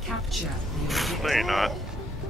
Capture the. No, you're not.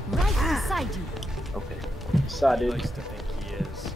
Right beside you. Okay. Saw, dude. likes to think he is.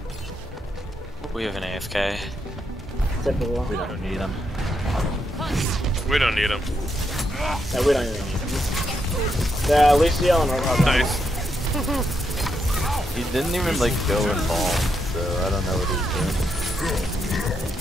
We have an AFK. We don't need them. We don't need him. No, we don't even need him. Yeah, at least Lucio and Roadhog. Nice. He didn't even like go and fall, so I don't know what he's doing.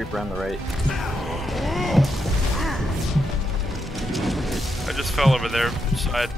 Reaper on the right. I just fell over there. Side.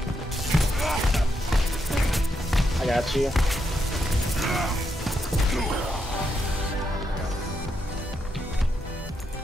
I got you.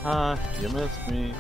Huh, you missed me.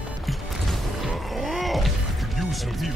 Use of healing.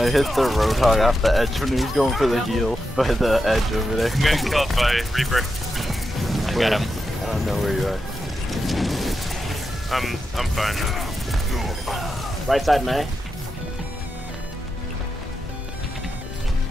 I hit the Roadhog off the edge when he was going for the heel by the edge over there. I'm getting killed by Reaper. I got him. I don't know where you are. I'm I'm fine. Right side, Mei.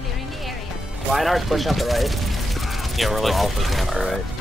Clearing the area. Reinhardt's pushing up the right. Yeah, we're like all pushing up the right.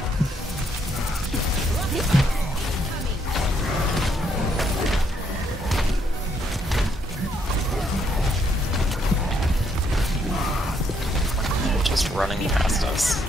Just running past us.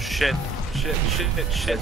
Shit. Shit. Shit. Shit. Shit.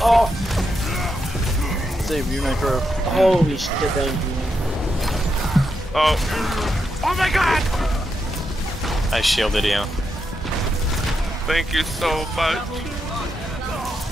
Oh! oh! Save you, my Micro. Holy shit, thank you. Oh. Oh my god! I shielded you. Thank you so much.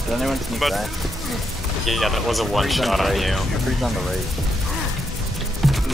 Did anyone sneak But- back? Yeah, that was a one shot the on right. you. Freeze on the right.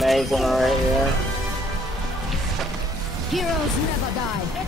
Mei's on the right here. Heroes never die.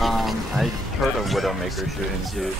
Um, I heard a Widowmaker shooting too,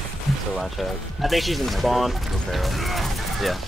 so watch out. I think she's in spawn. Yeah.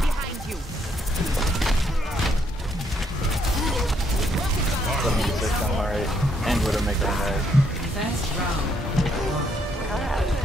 Behind you. 76 on the right, and Widowmaker on right.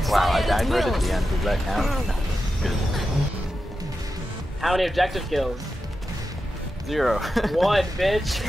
Wow, I died right at the end. Does that count? How many objective kills? Zero. One, bitch.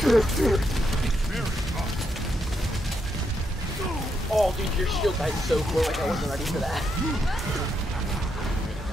oh, dude, your shield died so quick. I wasn't ready for that.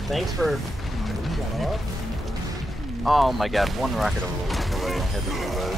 Thanks for. Oh my god, one rocket away. I had to reload.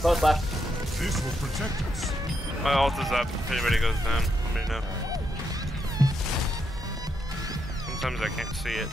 Close left. This will protect us. My ult is up. If anybody goes down, let me know. Sometimes I can't see it.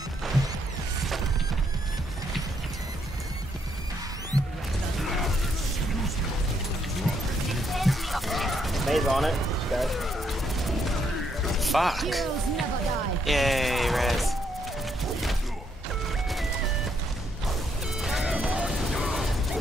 Mei's on it. Fuck. Heroes never die. Yay, Res.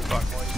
Yeah.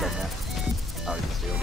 Dead now. Oh, he's sealed.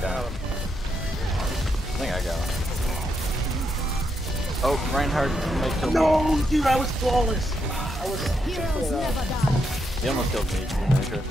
Got him. I think I got him. Oh, Reinhardt might kill me. No, dude, I was flawless. I was. Heroes never die. He almost killed me, Widowmaker.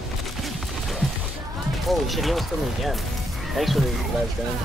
Holy shit, he almost killed me again. Thanks for the last Dan.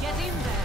Get in there.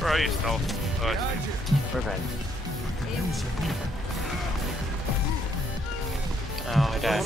Where are you still? Oh, Revenge. Oh, I died.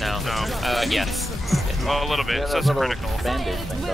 No. No. Uh, yes. Oh, a little bit. Yeah, so that's critical. Bandage thing.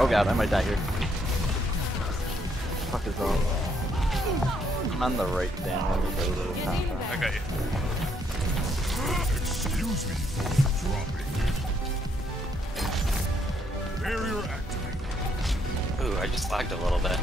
Oh god, I might die here. Fuck is all. I'm on the right down. I got you. Excuse me for dropping. I just lagged a little bit.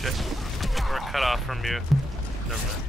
Shit. We're cut off from you. Never mind.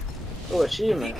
Oh, achievement.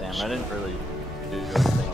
Damn, I didn't really do anything